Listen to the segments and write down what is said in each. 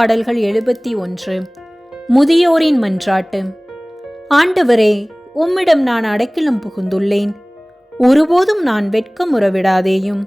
பாடல்கள் எழுபத்தி ஒன்று. முதியோரின் மன்றாட்டு. ஆண்டவரே உம்மிடம் நான் அடைக்கலம் புகுந்துள்ளேன். ஒருபோதும் நான் வெட்கமுற விடாதேயும்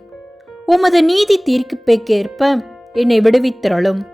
உமது நீதி தீர்ப்பிற்கேற்ப என்னை விடுவித்திரளும்.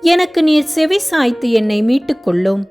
எனக்கு நீர் செவி சாய்த்து என்னை மீட்டுக் கொள்ளும்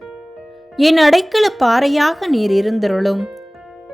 என் அடைக்கல பாறையாக நீர் இருந்திரளும்.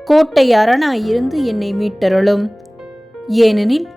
கோட்டை அரணாயிருந்து என்னை மீட்டருளும். ஏனெனில்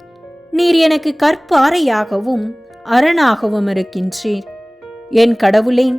நீர் எனக்கு கற்பாறையாகவும் அரணாகவும் இருக்கின்றீர். என் கடவுளே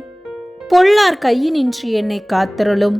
பொள்ளார் கையினின்றி என்னை காத்திரலும்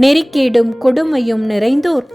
நெறிக்கேடும் கொடுமையும் நிறைந்தோர்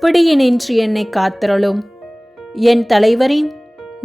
பிடியினின்றி என்னை காத்திரலும் என் தலைவரே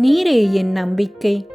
நீரே என் நம்பிக்கை.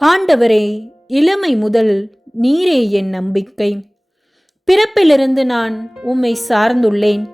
ஆண்டவரே இளமை முதல் நீரே என் நம்பிக்கை. பிறப்பிலிருந்து நான் உம்மை சார்ந்துள்ளேன்.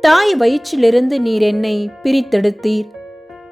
தாய் வயிற்றிலிருந்து நீர் என்னை பிரித்தெடுத்தீர்.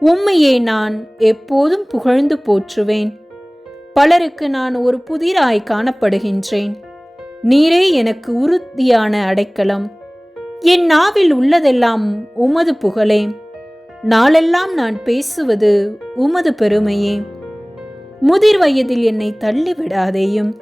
உம்மையே நான் எப்போதும் புகழ்ந்து போற்றுவேன். பலருக்கு நான் ஒரு புதிராய் காணப்படுகின்றேன். நீரே எனக்கு உறுதியான அடைக்கலம். என் நாவில் உள்ளதெல்லாம் உமது புகழே. நாளெல்லாம் நான் பேசுவது உமது பெருமையே. முதிர் வயதில் என்னை தள்ளிவிடாதேயும்.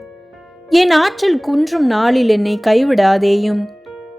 என் ஆற்றல் குன்றும் நாளில் என்னை கைவிடாதேயும்.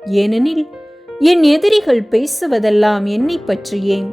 ஏனெனில் என் எதிரிகள் பேசுவதெல்லாம் என்னை பற்றியே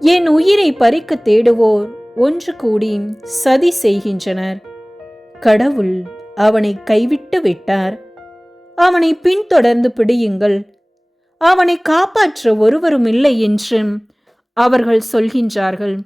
என் உயிரை பறிக்க தேடுவோர் ஒன்று கூடி சதி செய்கின்றனர். கடவுள் அவனை கைவிட்டு விட்டார். அவனை பின்தொடர்ந்து பிடியுங்கள். அவனை காப்பாற்ற ஒருவரும் இல்லை என்றும் அவர்கள் சொல்கின்றார்கள்.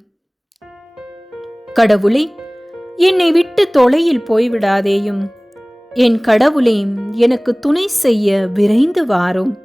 கடவுளே என்னை விட்டு தொலையில் போய்விடாதேயும். என் கடவுளே எனக்கு துணை செய்ய விரைந்து வாரும்.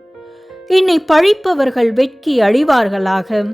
என்னை பழிப்பவர்கள் வெட்கி அழிவார்களாக.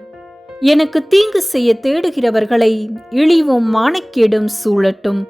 எனக்கு தீங்கு செய்ய தேடுகிறவர்களை இழிவும் மானக்கேடும் சூழட்டும்.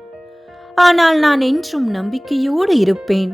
ஆனால் நான் என்றும் நம்பிக்கையோடு இருப்பேன்.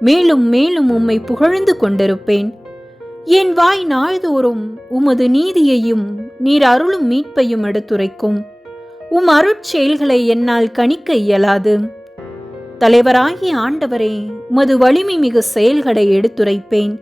மேலும் மேலும் உம்மை புகழ்ந்து கொண்டிருப்பேன். என் வாய் நாள்தோறும் உமது நீதியையும் நீர் அருளும் மீட்பையும் எடுத்துரைக்கும். உம் அருட்செயல்களை என்னால் கணிக்க இயலாது. தலைவராகிய ஆண்டவரே உமது வலிமை மிகு செயல்களை எடுத்துரைப்பேன்.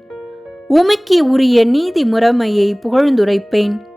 உமக்கே உரிய நீதி முறைமையை புகழ்ந்துரைப்பேன்.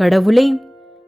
கடவுளே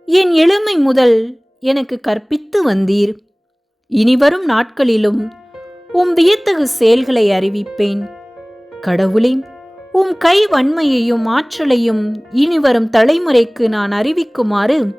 என் எளிமை முதல் எனக்கு கற்பித்து வந்தீர். இனிவரும் நாட்களிலும் உம் வியத்தகு செயல்களை அறிவிப்பேன். கடவுளே உம் கை வன்மையையும் ஆற்றலையும் இனிவரும் தலைமுறைக்கு நான் அறிவிக்குமாறு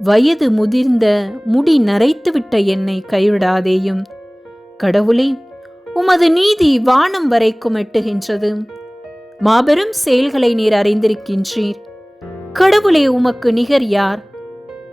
வயது முதிர்ந்த முடி நரைத்துவிட்ட என்னை கைவிடாதேயும். கடவுளே உமது நீதி வானம் வரைக்கும் எட்டுகின்றது மாபெரும் செயல்களை நீர் அறிந்திருக்கின்றீர். கடவுளே உமக்கு நிகர் யார்?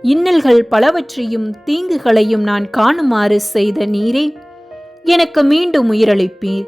இன்னல்கள் பலவற்றையும் தீங்குகளையும் நான் காணுமாறு செய்த நீரே எனக்கு மீண்டும் உயிரளிப்பீர்.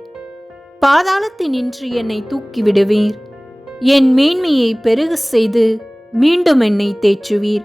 பாதாளத்தினின்று என்னை தூக்கிவிடுவீர். என் மேன்மையை பெருக செய்து மீண்டும் என்னை தேற்றுவீர்.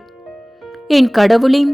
என் கடவுளே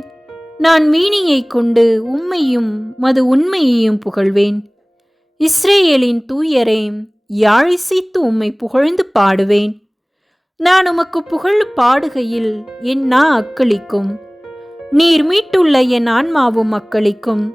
நான் மீனியை கொண்டு உம்மையும் மது உண்மையையும் புகழ்வேன். இஸ்ரேலின் தூயரே யாழிசைத்து உம்மை புகழ்ந்து பாடுவேன். நான் உமக்கு புகழ் பாடுகையில் என் நா அக்களிக்கும். நீர் மீட்டுள்ள என் ஆன்மாவும் அக்களிக்கும்.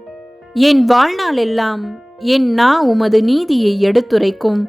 என் வாழ்நாளெல்லாம் என் நா உமது நீதியை எடுத்துரைக்கும்.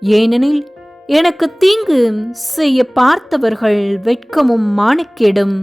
ஏனெனில் எனக்கு தீங்கு செய்ய பார்த்தவர்கள் வெட்கமும் மானக்கேடும்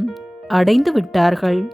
அடைந்து விட்டார்கள்.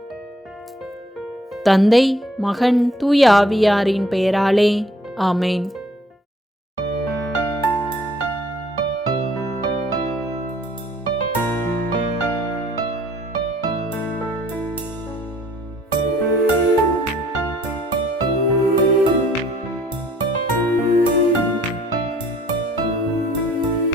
தந்தை மகன் தூய ஆவியாரின் பெயராலே ஆமேன்.